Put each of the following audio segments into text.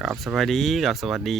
กับสวัสดีกับสวัสดี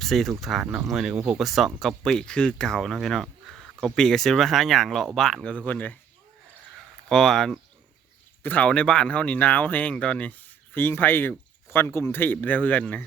FC ทุกฐานเนาะเมื่อหนึ่งผมก็ส่องกะปิคือเก่าเนาะพี่เนาะกะปิก็สิมาหาอย่างเลาะบ้านกับทุกคนเลยเพราะว่ากูเฒ่าในบ้านเฮานี่หนาวแห้งตอนนี้พิงไพ่ควันกลุ่มที่เพื่อนนะ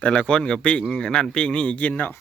แต่ละคนกับปิ้งนั่นปิ้งนี่กินเนาะ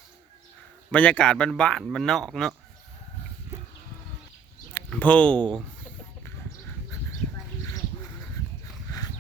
บรรยากาศบ้านๆมันนอกเนาะโพ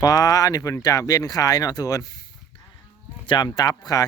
ป้าอันนี้เพิ่นจามเบี้ยนคายเนาะทุกคนจามตับคาย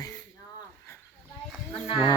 อ๋อ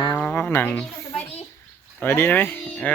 หนังสบายดีสวัสดีไหมเอ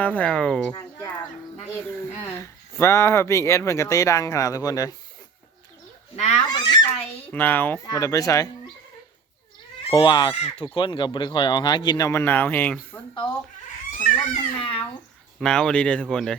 อแถวนางจามเอ็นฟ้าพอปิ้งเอ็ดเพิ่นก็เต้ดังขนาดทุกคนเลยหนาวบริใจหนาวบ่ได้ไปใช้เพราะว่าทุกคนก็บ่ได้ค่อยเอาหากินเอามันหนาวแฮงฝนตกทั้งลมทั้งหนาวหนาวบ่ดีเด้อทุกคนเด้อ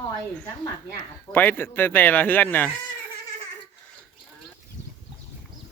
อ้อยทั้งหมักหยไปแต่แต่ละเฮือนนะ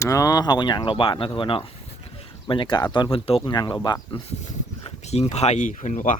เนาะเฮาก็หยังเราบาดนะทุกคนเนาะบรรยากาศตอนฝนตกหยังเราบาดพิงไผ่เพิ่นว่า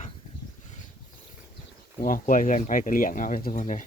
ว่าควายเฮือนไผ่ก็เลี้ยงเอาเด้อทุกคนเด้อ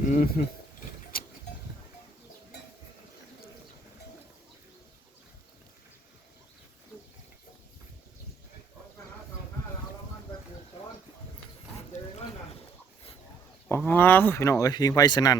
อือ ว้าวพี่น้องเอ้ยพิงไผสนั่น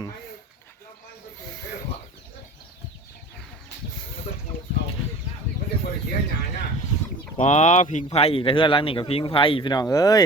ว้าวพิงไผอีกแล้วเฮือนหลังนี่ก็พิงไผอีกพี่น้องเอ้ย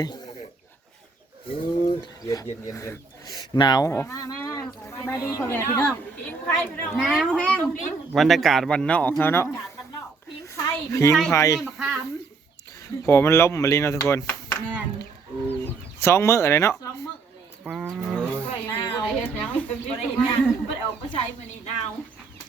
เย็นเย็นเย็นเย็นหนาวมามาสบายดีพ่อแม่พี่น้องหนาวแห้งบรรยากาศวันนอกเขาเนาะพิงไข่พิงไผ่มะขามพอมันล่มมาเลยเนาะทุกคนแม่น สองมื้อเลยเนาะสองมื้อเลยว้าหนาวเฮ็ดหยังบ่ได้เฮ็ดหยังบ่ได้ออกไปใช้มื้อนี้หนาว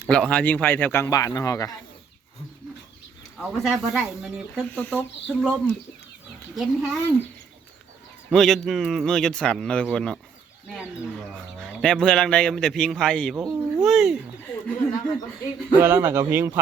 วเราหายิงไฟแถวกลางบ้านเนาะฮอกะเอาไปใช้บ่ได้มื้อนี้ทั้งตกตกทั้งลมเย็นแห้งมือจนมือจนสั่นเนาะทุกคนเนาะแม่นแต่เพื่อนหลังใดก็มีแต่พิงไฟโอ้ยเพื่อนหลังไหนก็พิงไฟ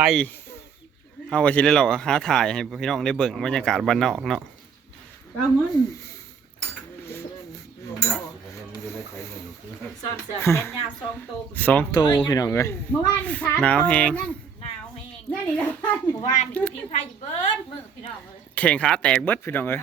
เอาไว้สิเลยเราหาถ่ายให้พี่น้องได้เบิ่งบรรยากาศบ้านนอกเนาะเอาเงิน ซ่อนเสือแขนยาวสองตัวสองตัวพี่น้องเอ้ย เมื่อวานนี่ชาร์จหนาวแฮงหนาวแห้งนั่นนี่แหละเมื่อวานนี่พี่พายอยู่เบิดมือพี่น้องเลยแข่งขาแตกเบิดพี่น้องเอ้ย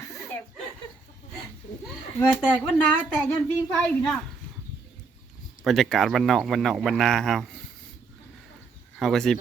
เมื่อแตกวันหนาวแตกยันพิงไฟพี่น้องบรรยากาศบ้านนอกบ้านนอกบ้านนาเฮาเฮาก็สิ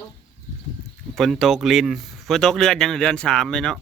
ฝนตกลินฝนตกเดือนยังเดือนสามเลยเนาะ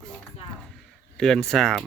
เดือนสาม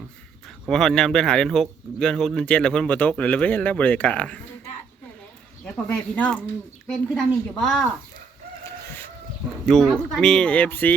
ผมว่าหอนยามเดือนหาเดือนหกเดือนหกเดือนเจ็ดแล้วเพิ่นบ่ตกเลยละเว้นแล้วบริกาเดี๋ยวพ่อแม่พี่น้องเป็นคือทางนี้อยู่บ่อยู่หนาวคือกันมีอยู่บ่เอฟซี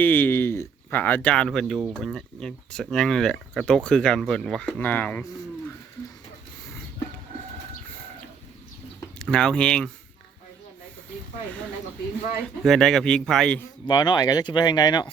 พระอาจารย์เพิ่นอยู่เพิ่นยังยังนี่แหละกระตกคือกันเพิ่นว่าหนาวหนาวแฮงเพื่อนใดกับพิงไผบ่น้อยก็จักสิไปทางใดเนาะ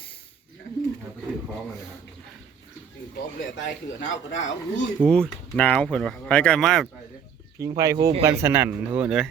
ไปซื้อของมาเลยครับซื้อของเลยตายคือหนาวก็หนาวอุ้ยอู้ยหนาวเพิ่นว่าไปกันมาไปเด้อพิงไผโฮมกันสนั่นทุกคนเอ้ย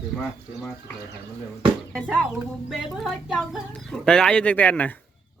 ซื้อมาซื้อมาซื้อไปขายมันเลยมันตัวแต่เช้าเบเบอร์จองเลยได้หลายอยู่จักแตนน่ะ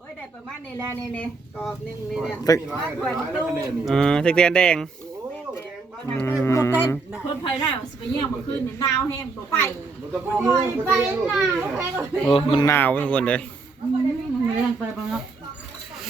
โอ้ยได้ประมาณนี้แล้วนี่นี่กรอบหนึงนี่เนี่ยตึกมีร้านก็ร้านแล้วคะแนนนี่เออจักแตนแดงโอ้แดงบ้านอืคนเต้นมคนภายในมันสิไปเยี่ยมเมื่อคืนนี่หนาวแห้งบ่ไปมันต้องไปยืมไปหนาวแห้งเลยโอ้มันหนาวทุกคนเลยเรื่องไปบ้างเนาะ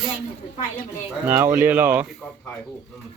แดงถึงไฟแล้วมันแดงหนาวอีหลีเหรอ พี่ก๊อฟถ่ายรูปนั่นมัน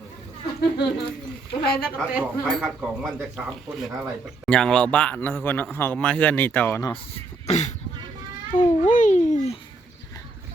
ก็ไปแล้วก็คัดเป็นของใครคัดของมันจากสามคนเนี่ยอะไรสักอย่างเราบ้านเนาะทุกคนเนาะเราก็มาเฮือนนี่ต่อเนาะ โอ้ย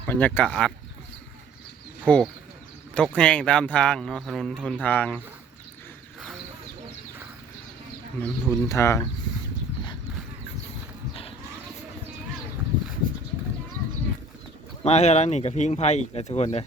บรรยากาศโหตกแห้งตามทางเนาะถนนทุนทางถนนทุนทาง มาเฮือนหลังนี่กับพิงไพ่อีกแล้วทุกคนเลย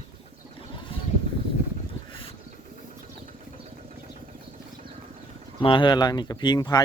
มาเฮือนหลังนี่กับพิงไพ่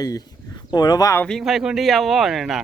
โอ้แล้วว่าเอาพิงไพ่คนเดียววะเนี่ยนะ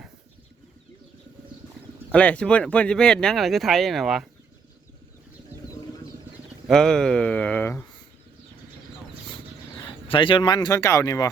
อะไรชิเพิ่นเพิ่อนจะไปเห็นยังอะไรคือไทยน่ะวะเออใส่ชนมันชนเก่านี่บ่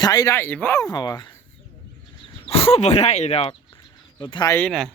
ไทยได้บ่เหรอวะบ่ได้ดอกรถไทยน่ะ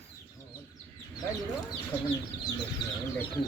อยู่เนาะเขามันเหลือมันได้คู่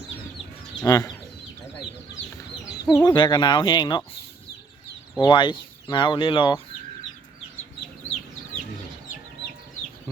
อะได้ได้อยู่โอ้ยแพ้กันหนาวแห้งเนาะไหวหนาวเลยรอ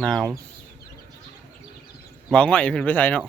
หนาวบ่าวง่อยเพิ่นไปใส่เนาะ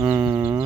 อืม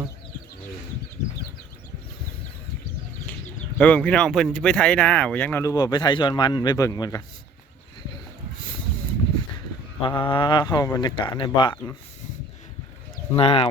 ไปเบิ่งพี่น้องเพิ่นจะไปไทยนาบ่อยังเรารู้บ่ไปไทยชวนมันไปเบิ่งมันก่อน ว้าวบรรยากาศในบ้านหนาว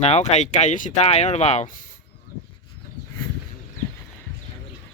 หนาวไก่ไก่ยุสิใต้เนาะหรือเปล่า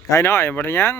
ไก่น้อยบ่ได้ยัง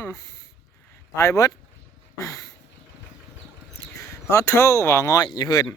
ตายเบิดเอาเท่าว่าง่อยเพิ่น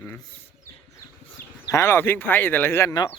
หาหล่อพิงไพ่แต่ละเฮือนเนาะ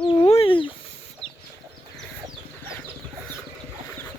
อุ้ย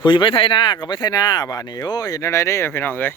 ผู้จะไปไทยนาก็ไปไทยนาบ้านนี้โอ้ยเห็นอะไรได้พี่น้องเอ้ย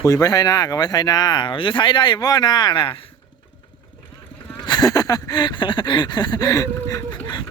ปุ๋ยไปไทยนากับไปไทยนาจะไทยได้บ่หน้าน่ะ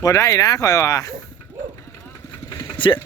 บ่ได้นะคอยว่าเชี่ย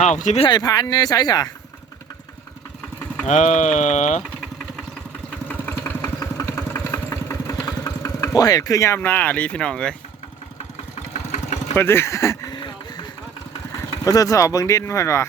อ้าวชิไปใส่พันเนี่ยใช่สะเออ พวกเห็ดคือยามหน้าดีพี่น้องเลยเพิ่นจะเพิ่นทดสอบเบิ่งดินเพิ่นว่า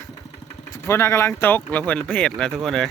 พวกนั้นกำลังตกแล้วเพิ่นไปเห็ดแล้วทุกคนเลย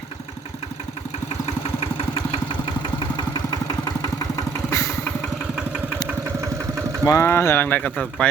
มาเฮือลังใดก็จะไป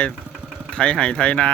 ไทยไห่ไทยนา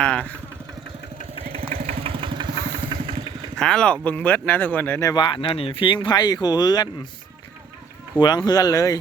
หาเลาะเบิ่งเบิดนะทุกคนเลยในบ้านเท่านี้พิงไพ่คู่เฮือนคู่ลังเฮือนเลย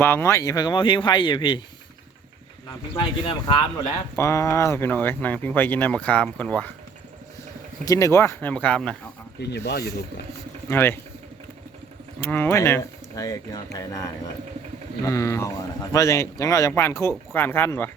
บ่าวง่อยเพิ่นก็มาพิงไพ่อยู่พี่นางพิงไพ่กินน้ำมะขามหมดแล้วป้าพี่น้องเอ้ยนางพิงไฟกินในมะขามคนวะกินได้กว่าในมะขามนะกินอยู่บ่ยูทูบอะไรอืมเว้ยเนี่ยไทยกินเอาไทยหน้าเนี่ยอืมเอาอะนะครับว่ายังยังเรายังปานคู่ปานขั้นวะ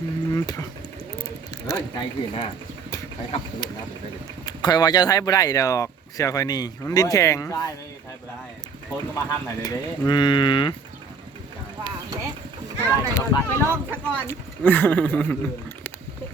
อืมเฮ้ยไทยขึ้นหน้า ไทยขับรถนะผมได้เลยคอยว่าจะใช้บ่ได้ดอกเสือคอยนี่มันดินแข็ง ได้ไม่มีใครไปได้คนก็มาห้ามหน่อยเลยเด้อืม ว่าแม่ไปลองซะก่อน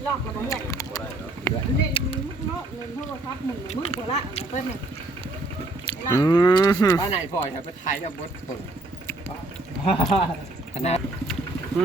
ลอกแล้วบ่เมื่อยเล่นมุกเนาะเล่นโทรศัพท์มึงมึงโบละเปิ้นนี่อืมบ้านไหนพ่อยครับไปไทยกับบดตุ่นขนาด อื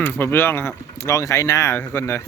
มผมลองครับ ลองใช้หน้าทุกคนเลย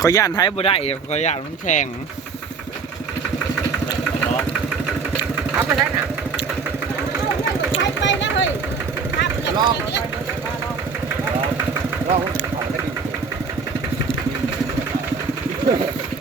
ขอย่านไทยบ่ได้เดี๋ยวขอย่านมันแข็งขับไปได้น่ะไปไปนะเฮ้ยครับลองลองขับไปดิ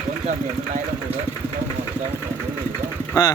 คนจะเห็นไรลงมือแล้วลงมือแล้วลงมือแล้วอะ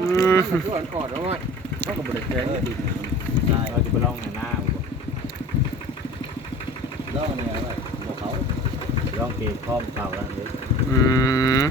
อืมก่อนก่อนแล้วไงต้องกับบริษัทดิเราจะไปลองหน้าผมลองเนี่ยอะไรบอกเขา ลองเกมพร้อมเก่าแล้วเด้อืม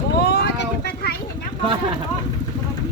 โอ้ยจะไปไทยเห็นยังบ่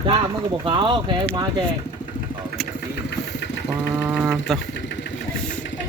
จ้ามันก็บอกเขาแขกมาแจกว้าตัว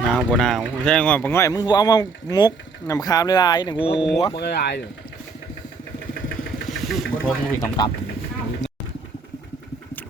หนาวบ่หนาวใช่ง่อยบ่ง่อยมึงเอามามุกน้ำคามลายๆนี่กูวะมันก็ได้เลยผมมีคำกลับ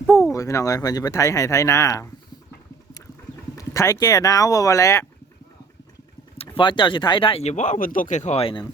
ปู้ยพี่น้องเอ้ยเพิ่นจะไปไทยให้ไทยนาไทยแก่หนาวบ่ว่าแหล้ว พอเจ้าสิไทยได้อยู่บ่เพิ่นตกค่อยๆนึง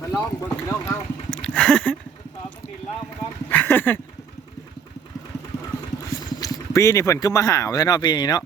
มาลองบนลองเอาปีนี้เพิ่นขึ้นมาหาวแท้เนาะปีนี้เนาะ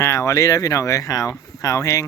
หาวอะไรได้พี่น้องเอ้ยหาวหาวแห้ง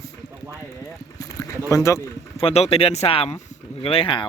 ฝนตก ฝนตกแต่เดือนสามก็เลยหาว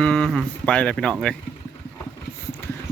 มไปเลยพี่น้องเลย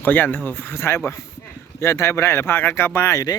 ขอยันไทยบ่ยันไทยบ่ได้แล้วพากันกลับมาอยู่ดิ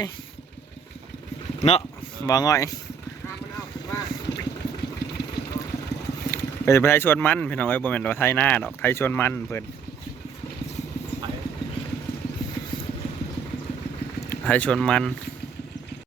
เนาะบ่ง่อยไปไปไทยชวนมันพี่น้องเอ้ยบ่แม่นว่าไทยหน้าดอกไทยชวนมันเพิ่นไทยชวนมัน